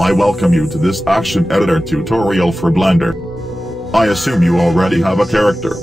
I welcome you to this action editor tutorial for Blender. I assume you already have a character.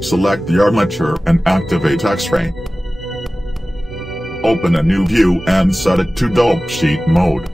Select the armature and activate X-Ray. Open a new view and set it to dope sheet mode.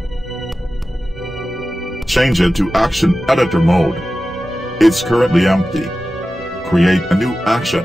Change it to action editor mode. It's currently empty. Create a new action.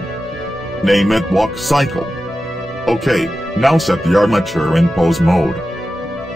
Name it walk cycle. OK, now set the armature in pose mode.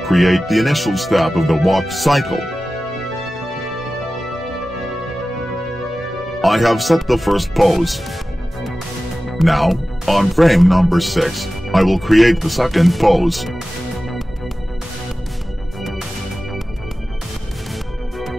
Create the initial step of the walk cycle. I have set the first pose. Now, on frame number 6, I will create the second pose.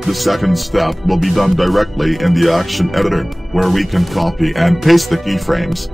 The second step will be done directly in the action editor, where we can copy and paste the keyframes.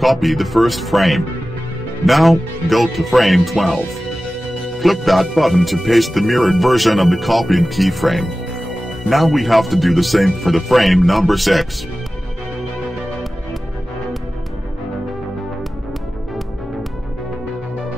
Copy the first frame. Now, go to frame 12. Click that button to paste the mirrored version of the copied keyframe. Now we have to do the same for the frame number 6.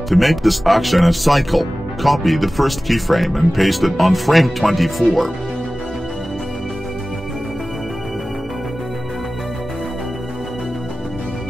To make this action a cycle, copy the first keyframe and paste it on frame 24.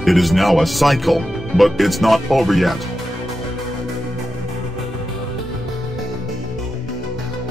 It is now a cycle, but it's not over yet.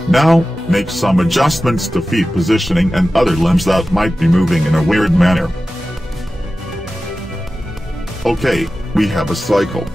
Now, make some adjustments to feet positioning and other limbs that might be moving in a weird manner. Okay, we have a cycle.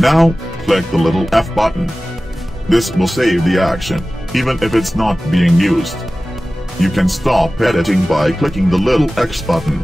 Now, click the little F button. This will save the action, even if it's not being used. You can stop editing by clicking the little X button.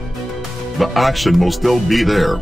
The action will still be there.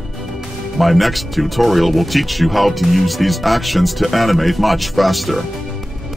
My next tutorial will teach you how to use these actions to animate much faster.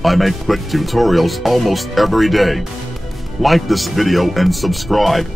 I make quick tutorials almost every day. Like this video and subscribe.